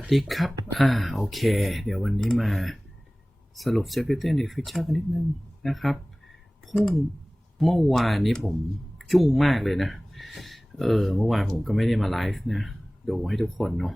วัสดีครับ อ่า โอเค เดี๋ยววันนี้มาสรุป Security and Feature กันนิดนึงนะครับพุ่งเมื่อวานนี้ผมจุ้งมากเลยนะ เออ เมื่อวานผมก็ไม่ได้มาไลฟ์นะ ดูให้ทุกคนเนาะ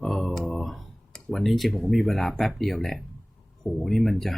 เออวันนี้จริงผมก็มีเวลาแป๊บเดียวแหละ โห นี่มันจะ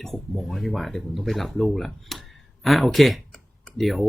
จะหกโมงแล้วนี่หว่า เดี๋ยวผมต้องไปรับลูกล้วอะโอเค เดี๋ยว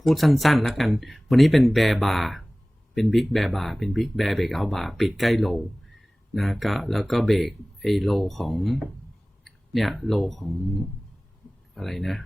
พูดสั้นๆแล้วกัน วันนี้เป็นแบร์บาร์ เป็นบิ๊กแบร์บาร์เป็นบิ๊กแบร์เบรกเอาบาร์ปิดใกล้โลนะก็แล้วก็เบรกไอโลของเนี่ยโลของอะไรนะ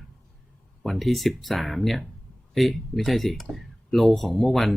วันที่สิบสามเนี่ยเอ้ยไม่ใช่สิโลของเมื่อวัน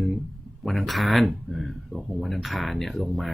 วันอังคารอ่าโลของวันอังคารเนี่ยลงมา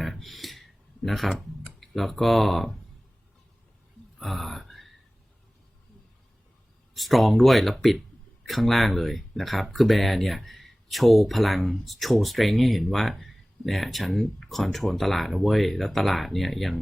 นะครับ แล้วก็สตรองด้วยแล้วปิดข้างล่างเลยนะครับ คือแบร์เนี่ย โชว์พลังโชว์สเตรงให้เห็นว่าเนี่ยฉันคอนโทรลตลาดนะเว้ย แล้วตลาดเนี่ยยัง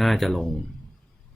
น่าจะลง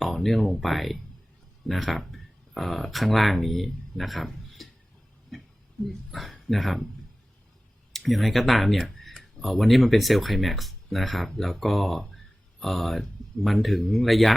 ต่อเนื่องลงไปนะครับข้างล่างนี้นะครับนะครับอย่างไรก็ตามเนี่ยวันนี้มันเป็นเซลล์ไคลแม็กซ์นะครับแล้วก็มันถึงระยะ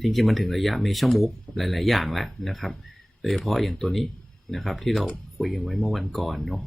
จริงๆ มันถึงระยะเมชั่มูฟหลาย ๆ อย่างแล้วนะครับ โดยเฉพาะอย่างตัวนี้ นะครับ ที่เราคุยกันไว้เมื่อวันก่อนเนาะ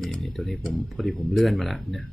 นี่นี่ตัวนี้ผมพอดีผมเลื่อนมาแล้วเนี่ย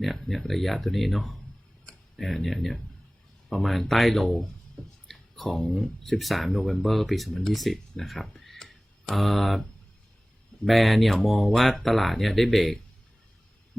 เนี่ยเนี่ยระยะตัวนี้เนาะเนี่ยเนี่ยเนี่ยประมาณใต้โลของ 13 โนเวม ber ปี 2020 นะครับแบร์เนี่ยมองว่าตลาดเนี่ยได้เบรก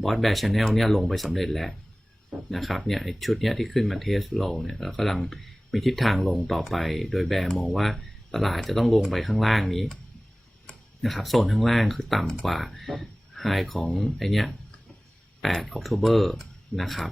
บอสแบร์ชาแนลเนี่ยลงไปสำเร็จแล้วนะครับเนี่ยชุดเนี้ยที่ขึ้นมาเทสโลเนี่ยเรากำลังมีทิศทางลงต่อไป โดยแบร์มองว่า ตลาดจะต้องลงไปข้างล่างนี้นะครับโซนข้างล่างคือต่ำกว่าไฮของไอเนี้ย8 October นะครับ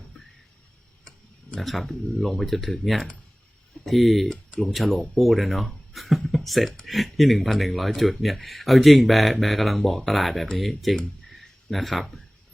นะครับ ลงไปจนถึงเนี้ยที่ลุงฉลกพูดนะเนาะเสร็จที่ 1,100 จุดเนี่ย เอาจริงแบร์แบร์กำลังบอกตลาดแบบนี้จริงนะครับ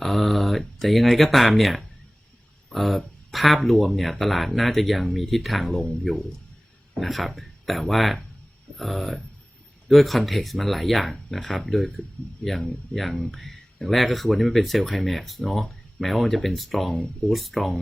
เอ่อแต่ยังไงก็ตามเนี่ยเอ่อภาพรวมเนี่ยตลาดน่าจะยังมีทิศทางลงอยู่นะครับ แต่ว่า ด้วยคอนเท็กซ์มันหลายอย่างนะครับ โดยอย่างอย่างอย่างแรกก็คือวันนี้มันเป็นเซลล์ไคลแม็กซ์เนาะแม้ว่ามันจะเป็นสตรองบูสตรอง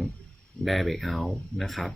แบร์เบรกเอาท์นะครับ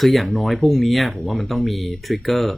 คืออย่างน้อยพรุ่งนี้ผมว่ามันต้องมีทริกเกอร์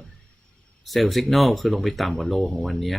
เซลล์สัญญาณคือลงไปต่ำกว่าโลของวันนี้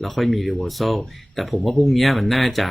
แล้วค่อยมีรีเวอร์ซลแต่ผมว่าพรุ่งนี้มันน่าจะ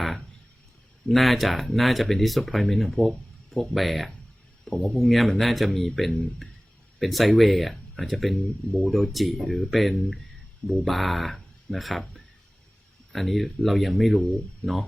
น่าจะน่าจะเป็น disappointment ของพวกพวกแบร์ผมว่าพรุ่งนี้มันน่าจะมีเป็นเป็นไซเวย์ อาจจะเป็นบูโดจิ หรือเป็นบูบานะครับ อันนี้เรายังไม่รู้เนาะ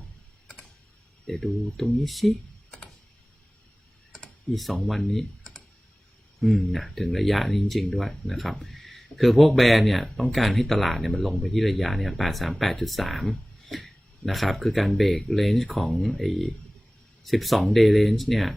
เดี๋ยวดูตรงนี้สิ อีสองวันนี้ อืมนะถึงระยะนี้จริง ๆ ด้วยนะครับ คือพวกแบรนด์เนี่ยต้องการให้ตลาดเนี่ยมันลงไปที่ระยะเนี่ยแปดสามแปดจุดสามนะครับ คือการเบรกเลนจ์ของไอ้สิบสองเดย์เลนจ์เนี่ย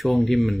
ช่วงที่มัน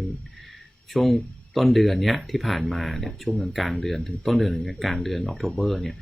ช่วง ต้นเดือนเนี้ยที่ผ่านมาเนี่ยช่วงกลางเดือน ถึงต้นเดือนถึงกลางเดือนออกโทเบอร์เนี่ย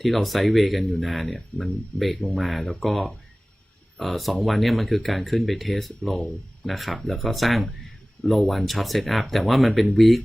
ที่เราไซด์เวย์กันอยู่นานเนี่ยมันเบรกลงมาแล้วก็สองวันเนี่ยมันคือการขึ้นไปเทสโลนะครับ แล้วก็สร้างโลวันช็อตเซตอัพแต่ว่ามันเป็นวีค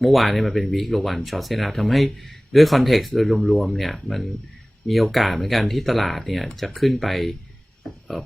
เมื่อวานเนี่ยมันเป็นวีคโลวันช็อตเซตอัพทำให้ด้วยคอนเท็กซ์โดยรวมๆเนี่ยมันมีโอกาสเหมือนกันที่ตลาดเนี่ยจะขึ้นไป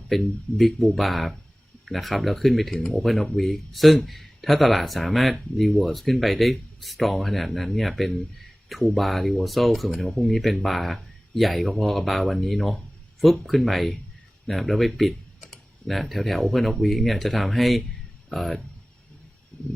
เป็นบิ๊กบูบาร์นะครับแล้วขึ้นไปถึง Open of Week ซึ่ง ถ้าตลาดสามารถ reverse ขึ้นไปได้ strong ขนาดนั้นเนี่ยเป็น two bar reversal คือหมายถึงว่าพรุ่งนี้เป็นบาร์ใหญ่พอๆกับบาร์วันนี้เนาะฟึบขึ้นไปนะแล้วไปปิดนะแถวแถว Open of Week เนี่ยจะทำให้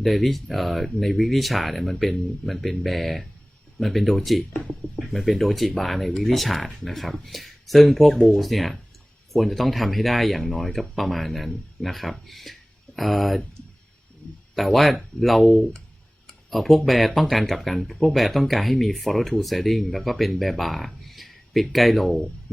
เดลี่ใน weekly chart เนี่ยมันเป็นมันเป็นแบร์มันเป็นโดจิ มันเป็นโดจิบาร์ใน weekly chart นะครับ ซึ่งพวกบูสเนี่ยควรจะต้องทำให้ได้อย่างน้อยก็ประมาณนั้นนะครับ แต่ว่าเราเออพวกแบร์ต้องการกลับกัน พวกแบร์ต้องการให้มี follow to setting แล้วก็เป็นแบร์บาร์ปิดใกล้โล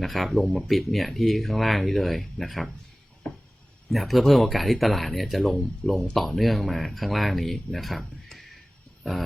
นะครับ ลงมาปิดเนี่ยที่ข้างล่างนี้เลยนะครับนะเพื่อเพิ่มโอกาสที่ตลาดเนี่ยจะลงลงต่อเนื่องมาข้างล่างนี้นะครับ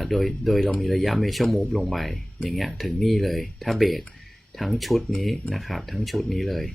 โดยโดยเรามีระยะ measure move ลงไปอย่างเงี้ยถึงนี่เลยถ้าเบสทั้งชุดนี้นะครับทั้งชุดนี้เลย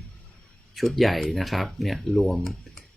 ชุดใหญ่นะครับเนี่ยรวม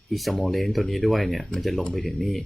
อีสโมเลนตัวนี้ด้วยเนี่ยมันจะลงไปถึงนี่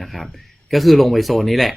นะครับ ก็คือลงไปโซนนี้แหละ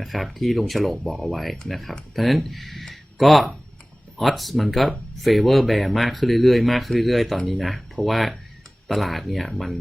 นะครับ ที่ลุงฉลกบอกเอาไว้นะครับเพราะฉะนั้นก็ออ s มันก็เฟเวอร์แบร์มากขึ้นเรื่อยๆ มากขึ้นเรื่อยๆ ตอนนี้นะ เพราะว่าตลาดเนี่ยมัน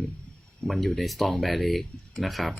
มันอยู่ใน strong bear leg นะครับ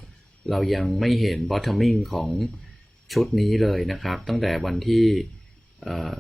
เรายังไม่เห็น bottoming ของชุดนี้เลยนะครับ ตั้งแต่วันที่เอ่อ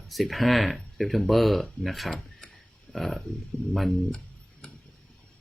15 September นะครับมัน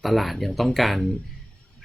ตลาดยังต้องการ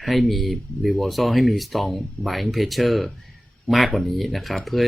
ให้มี reversal ให้มี strong buying pressure มากกว่านี้นะครับเพื่อ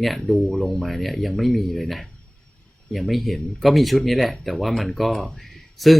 เนี่ยดูลงมาเนี่ยยังไม่มีเลยนะ ยังไม่เห็นก็มีชุดนี้แหละ แต่ว่ามันก็ซึ่ง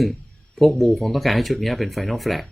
พวกบูคงต้องการให้ชุดนี้เป็น Final Flag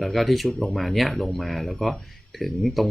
แล้วก็ที่ชุดลงมาเนี้ยลงมาแล้วก็ถึงตรง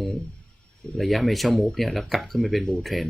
ระยะ Major Move เนี่ยแล้วกลับขึ้นไปเป็นบูเทรน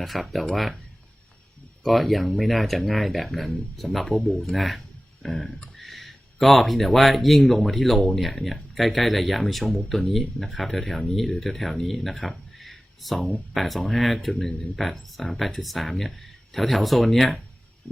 นะครับ แต่ว่าก็ยังไม่น่าจะง่ายแบบนั้นสำหรับพวกบูนะอ่า ก็เพียงแต่ว่ายิ่งลงมาที่โลเนี่ยเนี่ยใกล้ๆระยะ Major Move ตัวนี้นะครับแถวๆนี้หรือแถวๆนี้นะครับ2825.1ถึง838.3เนี่ยแถวแถวๆโซนเนี้ย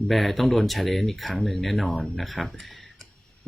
แบร์ต้องโดน challenge อีกครั้งหนึ่งแน่นอนนะครับ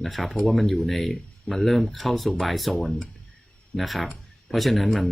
นะครับ เพราะว่ามันอยู่ในมันเริ่มเข้าสู่บายโซนนะครับ เพราะฉะนั้นมัน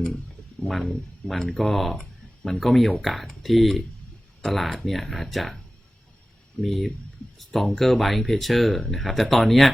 มันมันก็มันก็มีโอกาสที่ตลาดเนี่ยอาจจะมี stronger buying pressure นะครับ แต่ตอนนี้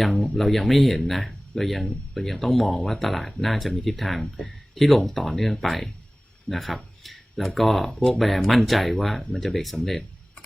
ยังเรายังไม่เห็นนะ เรายังเรายังต้องมองว่าตลาดน่าจะมีทิศทางที่ลงต่อเนื่องไปนะครับ แล้วก็พวกแบร์มั่นใจว่ามันจะเบรกสำเร็จ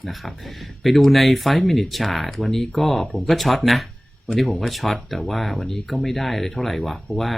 นะครับ ไปดูใน 5 minute chart วันนี้ก็ผมก็ช็อตนะ วันนี้ผมก็ช็อตแต่ว่าวันนี้ก็ไม่ได้เลยเท่าไหร่วะ เพราะว่า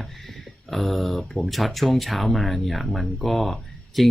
ผมช็อตช่วงเช้ามาเนี่ยมันก็จริง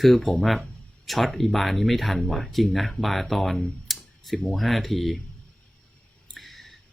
คือผมอะช็อตอีบาร์นี้ไม่ทันวะจริงนะ บาร์ตอน 10โมง5ที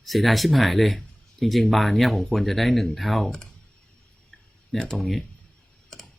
เสียดายชิบหายเลย จริง ๆ บาร์เนี้ยผมควรจะได้หนึ่งเท่า เนี่ยตรงนี้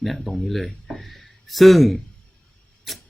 เนี่ยตรงนี้เลย ซึ่ง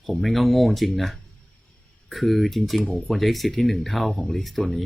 ผมไม่งก็โง่จริงนะ คือจริง ๆ ผมควรจะ exit ที่หนึ่งเท่าของลิสตัวนี้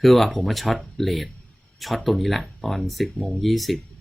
คือว่าผมมาช็อตเลทช็อตตัวนี้แหละ ตอน 10โมง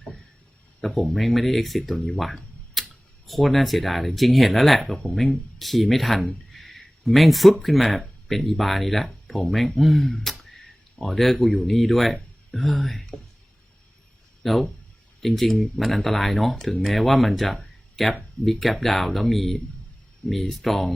20 แต่ผมแม่งไม่ได้ exit ตัวนี้ว่ะโคตรน่าเสียดายเลย จริงเห็นแล้วแหละแต่ผมแม่งขี่ไม่ทัน แม่งฟึบขึ้นมา เป็นอีบานี้ละผมแม่งอืมออเดอร์กูอยู่นี่ด้วยเฮ้ยแล้วจริง ๆ มันอันตรายเนาะถึงแม้ว่ามันจะแก p บิ๊กแก p ดาวแล้วมีมี strong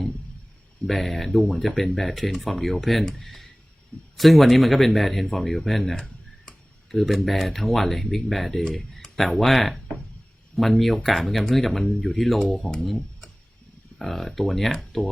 bear ดูเหมือนจะเป็น bear trend from the open ซึ่งวันนี้มันก็เป็น bear trend from the open นะคือเป็น bear ทั้งวันเลย big bear day แต่ว่ามันมีโอกาสเหมือนกันเนื่องจากมันอยู่ที่โลของออตัวเนี้ยตัว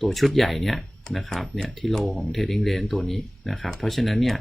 ตัวชุดใหญ่เนี้ย นะครับเนี่ยที่โลของ trading range ตัวนี้นะครับ เพราะฉะนั้นเนี่ย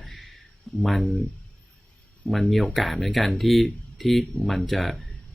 มันมันมีโอกาสเหมือนกันที่ที่มันจะ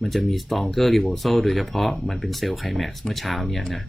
มันจะมี stronger reversal โดยเฉพาะมันเป็นเซลล์ไคลแม็กซ์เมื่อเช้าเนี่ยนะ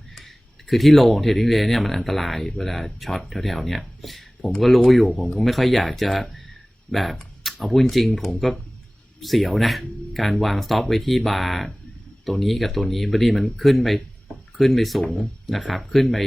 คือที่โลของเทรดดิ้งเรนเนี่ยมันอันตรายเวลาช็อตแถวๆเนี่ยผมก็รู้อยู่ผมก็ไม่ค่อยอยากจะแบบเอาพูดจริงผมก็เสียวนะ การวางสต็อปไว้ที่บาร์ตัวนี้กับตัวนี้บางทีมันขึ้นไปขึ้นไปสูงนะครับ ขึ้นไป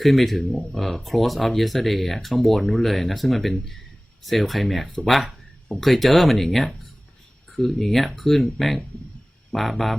ขึ้นไปถึง close of yesterday ข้างบนนู้นเลยนะ ซึ่งมันเป็นเซลล์ไคลแม็กซ์ถูกปะผมเคยเจอมันอย่างเงี้ย คืออย่างเงี้ยขึ้นแม่งบาบา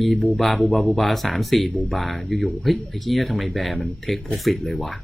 มีบูบาบูบาบูบาสามสี่บูบาอยู่ๆเฮ้ยไอ้ที่นี่ทำไมแบร์มันเทคโปรฟิตเลยวะ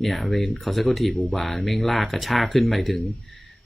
เนี่ยเป็นคอสเซ c ทีบูบาแม่งลากกระชากขึ้นไปถึง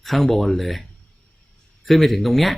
ข้างบนเลย ขึ้นไปถึงตรงเนี้ย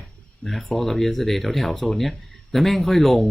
นะ close of yesterday แถวแถวโซนเนี้ย แล้วแม่งค่อยลง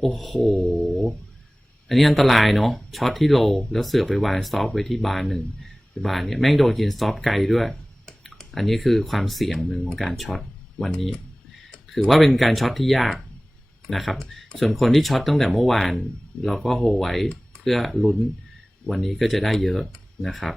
โอ้โห อันนี้อันตรายเนาะช็อตที่โลแล้วเสือไปวางสต็อปไว้ที่บาร์หนึ่งบาร์เนี้ยแม่งโดนกินสต็อปไกลด้วย อันนี้คือความเสี่ยงหนึ่งของการช็อตวันนี้ ถือว่าเป็นการช็อตที่ยากนะครับ ส่วนคนที่ช็อตตั้งแต่เมื่อวาน เราก็โฮไว้เพื่อลุ้นวันนี้ก็จะได้เยอะนะครับ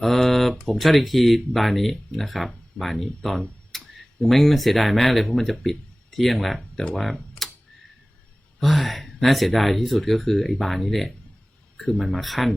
เออผมช็อตอีกทีบาร์นี้นะครับบาร์นี้ตอนยังไม่งเสียดายมากเลยเพราะมันจะปิดเที่ยงแล้วแต่ว่า น่าเสียดายที่สุดก็คือไอ้บาร์นี้แหละ คือมันมาขั้น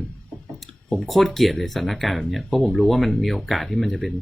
ผมโคตรเกลียดเลยสถานการณ์แบบเนี้ยเพราะผมรู้ว่ามันมีโอกาสที่มันจะเป็น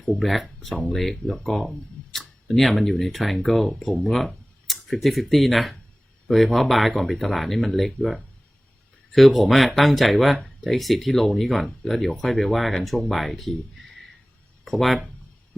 pull back สองเล็กแล้วก็เนี่ยมันอยู่ใน triangle ผมก็ 50-50 นะ โดยเฉพาะบาร์ก่อนปิดตลาดนี่มันเล็กด้วย คือผมอะตั้งใจว่าจะ exit ที่โลนี้ก่อน แล้วเดี๋ยวค่อยไปว่ากันช่วงบ่ายที เพราะว่า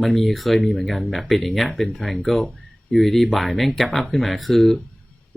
มันมีเคยมีเหมือนกันแบบปิดอย่างเงี้ยเป็น triangle อยู่ดีบ่ายแม่ง gap up ขึ้นมา คือ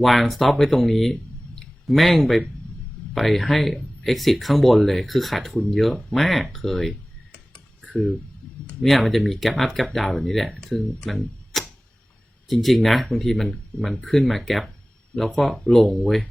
วาง stop ไว้ตรงนี้ แม่งไปไปให้ exit ข้างบนเลย คือขาดทุนเยอะมากเคย คือเนี่ยมันจะมี gap up gap down แบบนี้แหละ ซึ่งมันจริง ๆ นะบางทีมันมันขึ้นมา gap แล้วก็ลงเว้ย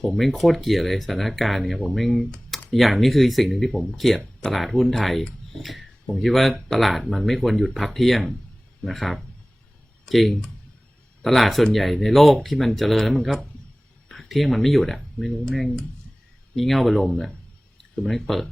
ผมแม่งโคตรเกลียดเลยสถานการณ์เนี่ยผมแม่งอย่างนี้คือสิ่งหนึ่งที่ผมเกลียดตลาดหุ้นไทย ผมคิดว่าตลาดมันไม่ควรหยุดพักเที่ยงนะครับ จริง ตลาดส่วนใหญ่ในโลกที่มันเจริญแล้วมันก็พักเที่ยงมันไม่หยุดอะไม่รู้แม่งงี่เง่าบรมอะคือมันไม่เปิด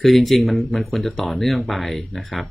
คือจริง ๆ มันมันควรจะต่อเนื่องไปนะครับ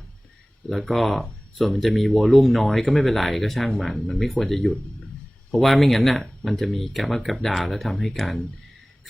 แล้วก็ส่วนมันจะมีวอลุ่มน้อยก็ไม่เป็นไรก็ช่างมัน มันไม่ควรจะหยุด เพราะว่าไม่งั้นน่ะมันจะมีแกลบอัพแกลบดาวแล้วทำให้การ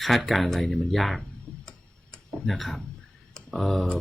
คาดการณ์อะไรเนี่ยมันยากนะครับเอ่อ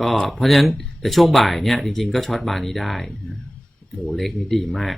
ก็เพราะฉะนั้นแต่ช่วงบ่ายเนี่ยจริง ๆ ก็ช็อตบาร์นี้ได้นะโหเล็กนี่ดีมาก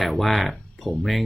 แต่ว่าผมแม่ง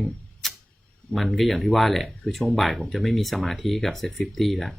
มันก็อย่างที่ว่าแหละ คือช่วงบ่ายผมจะไม่มีสมาธิกับเซตฟิฟตี้แล้ว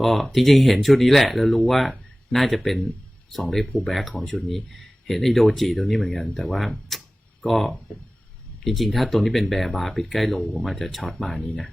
ก็จริงๆเห็นชุดนี้แหละ แล้วรู้ว่าน่าจะเป็นสองเลขพูแบ็กของชุดนี้ เห็นไอโดจิตัวนี้เหมือนกัน แต่ว่าก็จริงๆ ถ้าตัวนี้เป็นแบร์บาร์ปิดใกล้โลผมอาจจะช็อตบานี้นะ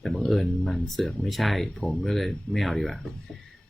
แต่บังเอิญมันเสือกไม่ใช่ ผมก็เลยไม่เอาดีกว่า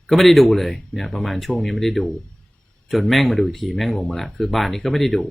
ก็ไม่ได้ดูเลยเนี่ยประมาณช่วงนี้ไม่ได้ดู จนแม่งมาดูอีกทีแม่งลงมาละคือบาร์นี้ก็ไม่ได้ดู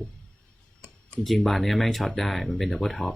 จริง ๆ บาร์นี้แม่งช็อตได้มันเป็นดับเบิลท็อป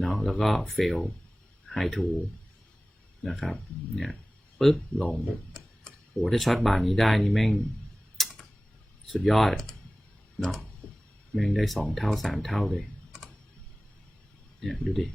เนาะแล้วก็เฟลไฮทูนะครับเนี่ยปึ๊บลงโอ้ถ้าช็อตบาร์นี้ได้นี่แม่งสุดยอดเนาะแม่งได้สองเท่าสามเท่าเลยเนี่ยดูดิ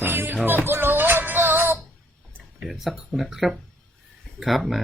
สามเท่า เดี๋ยวสักครู่นะครับ ครับมา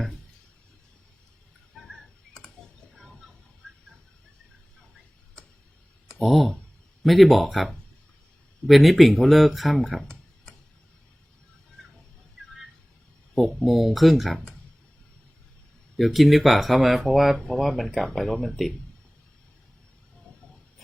อ๋อ ไม่ได้บอกครับ เวนนี้ปิ่งเขาเลิกค่ำครับหกโมงครึ่งครับ เดี๋ยวกินดีกว่าเข้ามา เพราะว่าเพราะว่ามันกลับไปรถมันติด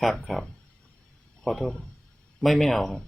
ครับครับ ขอโทษ ไม่ไม่เอาครับ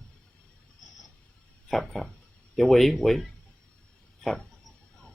ครับครับ เดี๋ยวไว้ไว้ครับ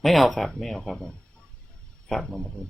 ไม่เอาครับ ไม่เอาครับมาครับมามาคุณ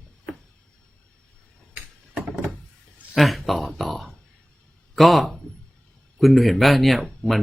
อะ ต่อต่อ ก็คุณดูเห็นป่ะเนี่ยมัน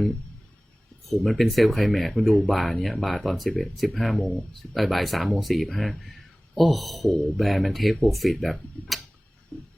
โหมันเป็นเซลล์ไคลแมกคุณดูบาร์เนี้ยบาร์ตอนสิบเอ็ดสิบห้าโมงบ่ายสามโมงสี่ห้าโอ้โห แบรนด์มันเทคโปรฟิตแบบ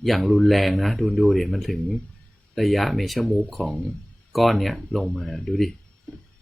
อย่างรุนแรงนะ ดูดูเดี๋ยวมันถึงระยะเมเชอร์มูฟของก้อนเนี้ยลงมาดูดิ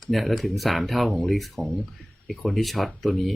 เนี่ยแล้วถึงสามเท่าของลิสของไอคนที่ช็อตตัวนี้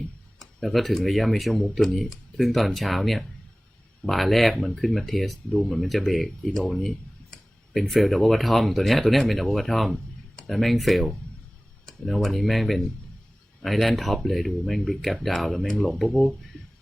แล้วก็ถึงระยะเมเชอร์มูฟตัวนี้ ซึ่งตอนเช้าเนี่ย บาร์แรกมันขึ้นมาเทส ดูเหมือนมันจะเบรกอีโลนี้ เป็นเฟลดับเบิลบัตทอมตัวเนี้ยตัวเนี้ยเป็นดับเบิลบัตทอมแล้วแม่งเฟลแล้ววันนี้แม่งเป็นไอแลนด์ท็อปเลยดูแม่งบิ๊กแกปดาวแล้วแม่งลงปุ๊บปุ๊บ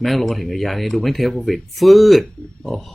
แม่งลงมาถึงระยะนี้ดูแม่งเทปโปรฟิตฟืด โอ้โห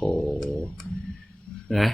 นะ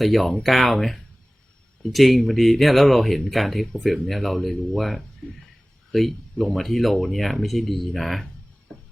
สยองก้าวไหมจริงๆพอดีเนี่ยแล้วเราเห็นการเทคโปรฟิตเนี่ยเราเลยรู้ว่าเฮ้ยลงมาที่โลเนี่ยไม่ใช่ดีนะ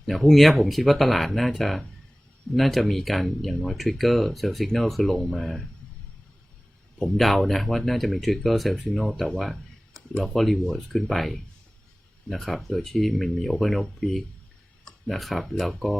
เนี่ยพรุ่งนี้ผมคิดว่าตลาดน่าจะน่าจะมีการอย่างน้อยทริกเกอร์เซลล์สัญญาณคือลงมา ผมเดานะว่าน่าจะมีทริกเกอร์เซลล์สัญญาณแต่ว่าเราก็รีเวิร์สขึ้นไปนะครับ โดยที่มันมี Open Up Week นะครับ แล้วก็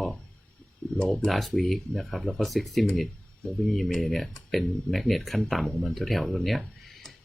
Low Last Week นะครับ แล้วก็ 60 Minute Moving EMA เนี่ย เป็นแมกเนตขั้นต่ำของมันแถวๆตัวเนี้ย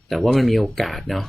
แต่ว่ามันมีโอกาสเนาะ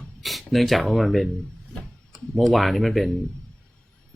เนื่องจากว่ามันเป็นเมื่อวานนี้มันเป็น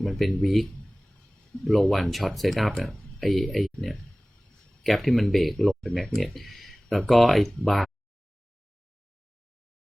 มันเป็นวีคโลวันช็อตเซตอัพเนี่ยไอไอเนี่ย แกลบที่มันเบรกลงเป็นแมกเนตแล้วก็ไอบาร์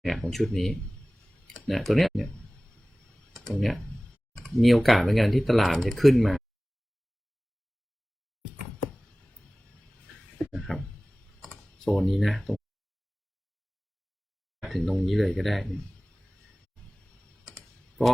เนี่ยของชุดนี้นะตัวเนี้ยเนี่ยตรงเนี้ยมีโอกาสเหมือนกันที่ตลาดมันจะขึ้นมานะครับโซนนี้นะตรงถึงตรงนี้เลยก็ได้ ก็